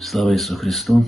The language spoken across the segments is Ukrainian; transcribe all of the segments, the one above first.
Слава Ісусу Христу!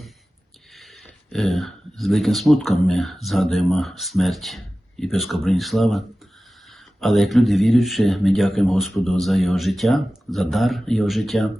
Е, З великим смутком ми згадуємо смерть єпископа Броніслава. Але як люди віруючі, ми дякуємо Господу за його життя, за дар його життя,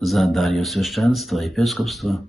за дар його священства, єпископства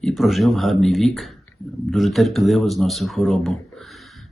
і прожив гарний вік, дуже терпеливо зносив хворобу,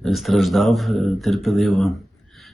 е, страждав е, терпеливо.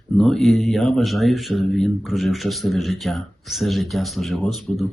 Ну і я вважаю, що він прожив щасливе життя, все життя служив Господу,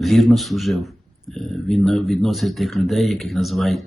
вірно служив. Е, Він відносить тих людей, яких називають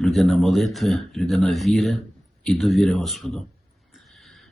людина молитви, людина віри і довіри Господу.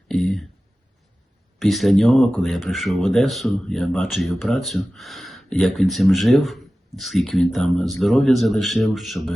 І після нього, коли я прийшов в Одесу, я бачив його працю, як він цим жив, скільки він там здоров'я залишив, щоб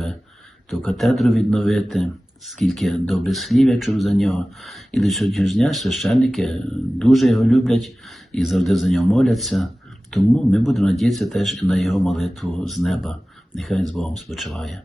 ту катедру відновити, скільки добрих слів я чув за нього. І до сьогоднішнього дня священники дуже його люблять і завжди за нього моляться. Тому ми будемо надіятися теж на його молитву з неба. Нехай з Богом спочиває.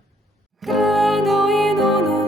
In uno